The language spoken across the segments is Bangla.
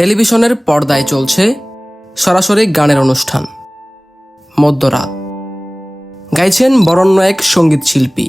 টেলিভিশনের পর্দায় চলছে সরাসরি গানের অনুষ্ঠান। মধ্যরাত। গাইছেন বরণ্য এক সংগীত শিল্পী।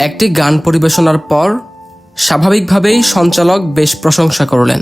একটি গান পরিবেশনার পর স্বাভাবিকভাবেই সঞ্চালক বেশ প্রশংসা করলেন।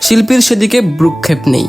শিল্পীর সেদিকে ভ্রুক্ষেপ নেই।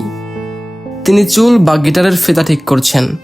তিনি চুল বা গিটারের ফিতা ঠিক করছেন।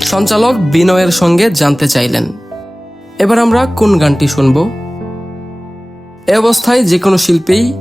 সঞ্চালক বিনয়ের সঙ্গে জানতে চাইলেন, এবার আমরা কোন গানটি শুনব? এ অবস্থায় যে কোনো শিল্পী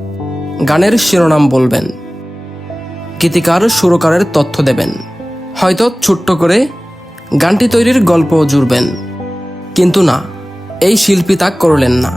গানের শিরোনাম বলবেন। গীতিকার, সুরকারের তথ্য দেবেন। হয়তো ছোট্ট করে গানটি তৈরির গল্প জুড়বেন। কিন্তু না, এই শিল্পী তা করলেন না।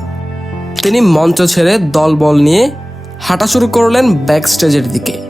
তিনি মঞ্চ ছেড়ে দলবল নিয়ে হাঁটা শুরু করলেন ব্যাক স্টেজের দিকে।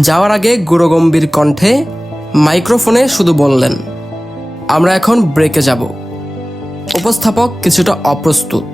যাওয়ার আগে গুরুগম্ভীর কণ্ঠে মাইক্রোফোনে শুধু বললেন, আমরা এখন ব্রেকে যাব। উপস্থাপক কিছুটা অপ্রস্তুত,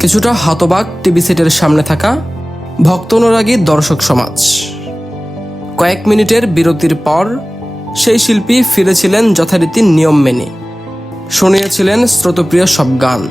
কিছুটা হতবাক টিভি সেটের সামনে থাকা ভক্ত অনুরাগী দর্শক সমাজ। কয়েক মিনিটের বিরতির পর সেই শিল্পী ফিরেছিলেন যথারীতি নিয়ম মেনে। শুনিয়েছিলেন স্রোতপ্রিয় সব গান।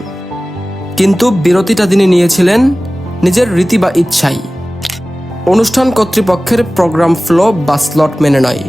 কিন্তু বিরতিটা তিনি নিয়েছিলেন নিজের রীতি বা ইচ্ছাই। অনুষ্ঠান কর্তৃপক্ষের প্রোগ্রাম ফ্লো বা স্লট মেনে নয়।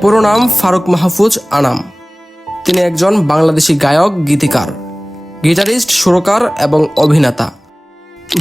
পুরো নাম ফারুক মাহফুজ আনাম। তিনি একজন বাংলাদেশি গায়ক, গীতিকার, গিটারিস্ট, সুরকার এবং অভিনেতা।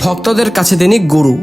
ভক্তদের কাছে তিনি গুরু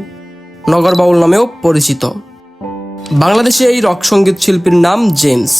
নগরবাউল নামেও পরিচিত। বাংলাদেশে এই রক সংগীত শিল্পীর নাম জেমস।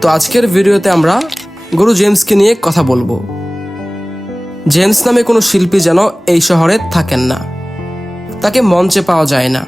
তো আজকের ভিডিওতে আমরা গুরু জেমসকে নিয়ে কথা বলব। জেমস নামে কোনো শিল্পী যেন এই শহরে থাকেন না। তাকে মঞ্চে পাওয়া যায় না,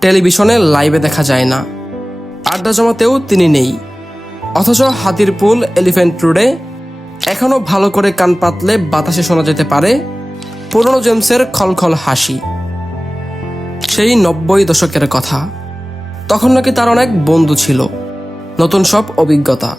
টেলিভিশনে লাইভে দেখা যায় না, আড্ডা জমাতেও তিনি নেই। অথচ হাতির পুল রোডে এখনও ভালো করে কান পাতলে বাতাসে শোনা যেতে পারে পুরনো জেমসের খলখল হাসি। সেই নব্বই দশকের কথা। তখন নাকি তার অনেক বন্ধু ছিল। নতুন সব অভিজ্ঞতা।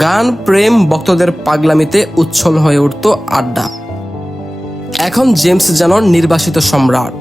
গান, প্রেম, ভক্তদের পাগলামিতে উচ্ছল হয়ে উঠত আড্ডা। এখন জেমস যেন নির্বাসিত সম্রাট।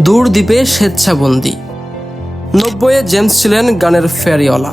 দূর দ্বীপে স্বেচ্ছাবন্দী। নব্বইয়ে জেমস ছিলেন গানের ফেরিওয়ালা।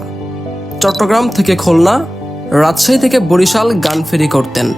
চট্টগ্রাম থেকে খুলনা, রাজশাহী থেকে বরিশাল গান ফেরি করতেন।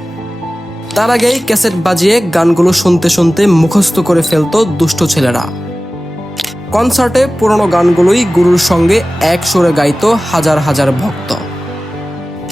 তার আগেই ক্যাসেট বাজিয়ে গানগুলো শুনতে শুনতে মুখস্থ করে ফেলতো দুষ্ট ছেলেরা। কনসার্টে পুরনো গানগুলোই গুরুর সঙ্গে এক সুরে গাইত হাজার হাজার ভক্ত।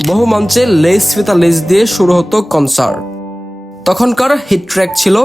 বহু মঞ্চে লেস ফিতা লেস দিয়ে শুরু হতো কনসার্ট। তখনকার হিট ট্র্যাক ছিল,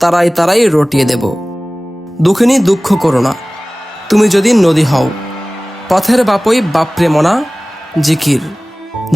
তারাই তারাই রটিয়ে দেব। দুঃখিনী দুঃখ করো না, তুমি যদি নদী হও, পথের বাপই বাপরে মনা, জিকির।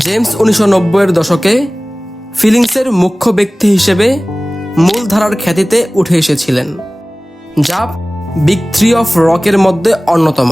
জেমস উনিশশো নব্বইয়ের দশকে ফিলিংসের মুখ্য ব্যক্তি হিসেবে মূলধারার খ্যাতিতে উঠে এসেছিলেন, যা বিগ থ্রি অফ রকের মধ্যে অন্যতম।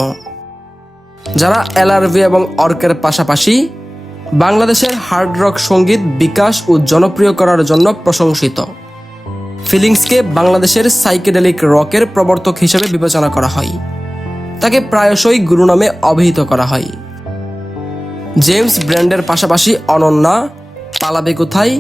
যারা এলআরভি এবং অর্কের পাশাপাশি বাংলাদেশের হার্ড রক সংগীত বিকাশ ও জনপ্রিয় করার জন্য প্রশংসিত। ফিলিংসকে বাংলাদেশের সাইকেডেলিক রকের প্রবর্তক হিসেবে বিবেচনা করা হয়। তাকে প্রায়শই গুরু নামে অভিহিত করা হয়। জেমস ব্র্যান্ডের পাশাপাশি অনন্যা পালাবে কোথায়?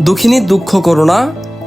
দুঃখিনী, দুঃখ করোনা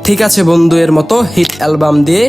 ঠিক আছে বন্ধু, এর মতো হিট অ্যালবাম দিয়ে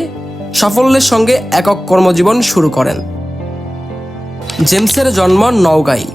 সাফল্যের সঙ্গে একক কর্মজীবন শুরু করেন। জেমসের জন্ম নওগাঁই।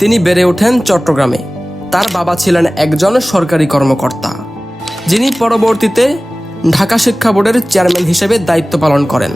তিনি বেড়ে ওঠেন চট্টগ্রামে। তার বাবা ছিলেন একজন সরকারি কর্মকর্তা, যিনি পরবর্তীতে ঢাকা শিক্ষা বোর্ডের চেয়ারম্যান হিসেবে দায়িত্ব পালন করেন।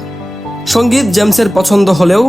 সংগীত জেমসের পছন্দ হলেও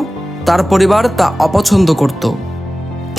তার পরিবার তা অপছন্দ করত।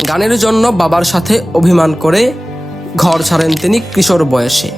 গানের জন্য বাবার সাথে অভিমান করে ঘর ছাড়েন তিনি কিশোর বয়সে।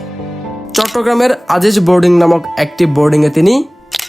চট্টগ্রামের আজিজ বোর্ডিং নামক একটি বোর্ডিংয়ে তিনি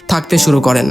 থাকতে শুরু করেন।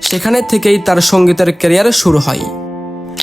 সেখানে থেকেই তার সঙ্গীতের ক্যারিয়ার শুরু হয়।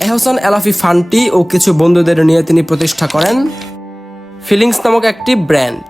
এহসান এলাফি ফান্টি ও কিছু বন্ধুদের নিয়ে তিনি প্রতিষ্ঠা করেন ফিলিংস নামক একটি ব্র্যান্ড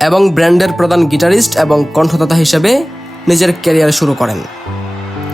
এবং ব্র্যান্ডের প্রধান গিটারিস্ট এবং কণ্ঠদাতা হিসেবে নিজের ক্যারিয়ার শুরু করেন।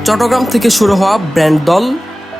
চট্টগ্রাম থেকে শুরু হওয়া ব্র্যান্ড দল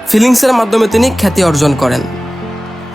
ফিলিংসের মাধ্যমে তিনি খ্যাতি অর্জন করেন।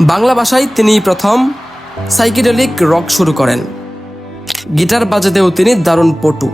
বাংলা ভাষায় তিনি প্রথম সাইকিডেলিক রক শুরু করেন। গিটার বাজাতেও তিনি দারুণ পটু।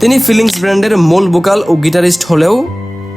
তিনি ফিলিংস ব্র্যান্ডের মূল ভোকাল ও গিটারিস্ট হলেও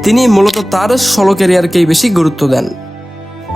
তিনি মূলত তার সলো ক্যারিয়ারকেই বেশি গুরুত্ব দেন।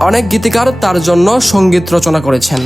অনেক গীতিকার তার জন্য সংগীত রচনা করেছেন।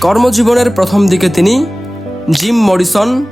কর্মজীবনের প্রথম দিকে তিনি জিম মরিসন,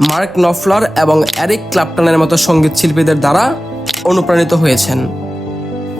মার্ক নফলার এবং অ্যারিক ক্লাপটনের মতো সংগীত শিল্পীদের দ্বারা অনুপ্রাণিত হয়েছেন।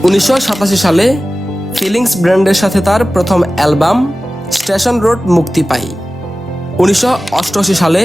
উনিশশো সাতাশি সালে ফিলিংস ব্র্যান্ডের সাথে তার প্রথম অ্যালবাম স্টেশন রোড মুক্তি পায় উনিশশো অষ্টআশি সালে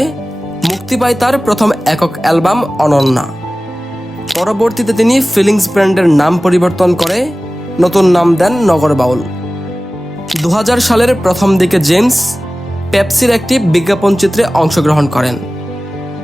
মুক্তি পায় তার প্রথম একক অ্যালবাম অনন্যা। পরবর্তীতে তিনি ফিলিংস ব্র্যান্ডের নাম পরিবর্তন করে নতুন নাম দেন নগর বাউল। দু হাজার সালের প্রথম দিকে জেমস পেপসির একটি বিজ্ঞাপন চিত্রে অংশগ্রহণ করেন।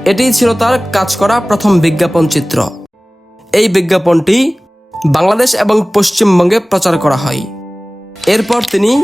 এটিই ছিল তার কাজ করা প্রথম বিজ্ঞাপন চিত্র। এই বিজ্ঞাপনটি বাংলাদেশ এবং পশ্চিমবঙ্গে প্রচার করা হয়। এরপর তিনি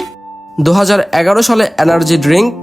দু হাজার এগারো সালে এনার্জি ড্রিঙ্ক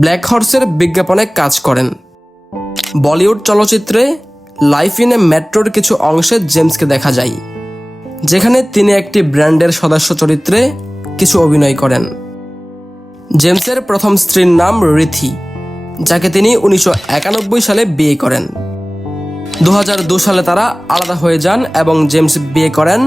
ব্ল্যাক হর্সের বিজ্ঞাপনে কাজ করেন। বলিউড চলচ্চিত্রে লাইফ ইন এ মেট্রোর কিছু অংশে জেমসকে দেখা যায়, যেখানে তিনি একটি ব্র্যান্ডের সদস্য চরিত্রে কিছু অভিনয় করেন। জেমসের প্রথম স্ত্রীর নাম রিথি, যাকে তিনি উনিশশো একানব্বই সালে বিয়ে করেন। দু সালে তারা আলাদা হয়ে যান এবং জেমস বিয়ে করেন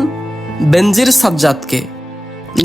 বেনজির সাজ্জাদকে,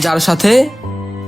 যার সাথে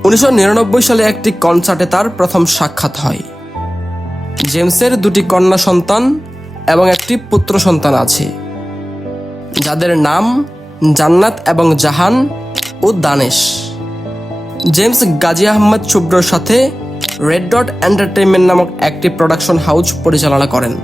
উনিশশো নিরানব্বই সালে একটি কনসার্টে তার প্রথম সাক্ষাৎ হয়। জেমসের দুটি কন্যা সন্তান এবং একটি পুত্র সন্তান আছে, যাদের নাম জান্নাত এবং জাহান ও দানেশ। জেমস গাজী আহমদ শুভ্রর সাথে রেড ডট এন্টারটেইনমেন্ট নামক একটি প্রোডাকশন হাউস পরিচালনা করেন।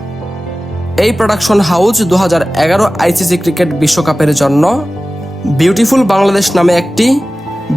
এই প্রোডাকশন হাউস দু এগারো আইসিসি ক্রিকেট বিশ্বকাপের জন্য বিউটিফুল বাংলাদেশ নামে একটি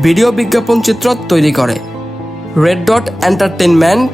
ভিডিও বিজ্ঞাপন চিত্র তৈরি করে। রেড ডট এন্টারটেইনমেন্ট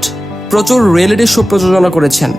প্রচুর রিয়েলিটি শো প্রযোজনা করেছেন।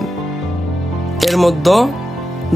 এর মধ্যে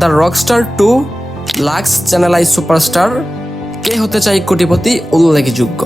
the Rockstar two Lux Channel i Superstar কে হতে চাই কোটিপতি উল্লেখযোগ্য।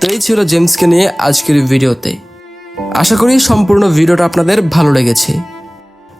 তো এই ছিল জেমসকে নিয়ে আজকের ভিডিওতে। আশা করি সম্পূর্ণ ভিডিওটা আপনাদের ভালো লেগেছে।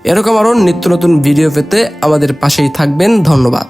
এরকম আরও নিত্য নতুন ভিডিও পেতে আমাদের পাশেই থাকবেন। ধন্যবাদ।